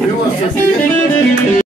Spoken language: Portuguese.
Eu, eu, eu,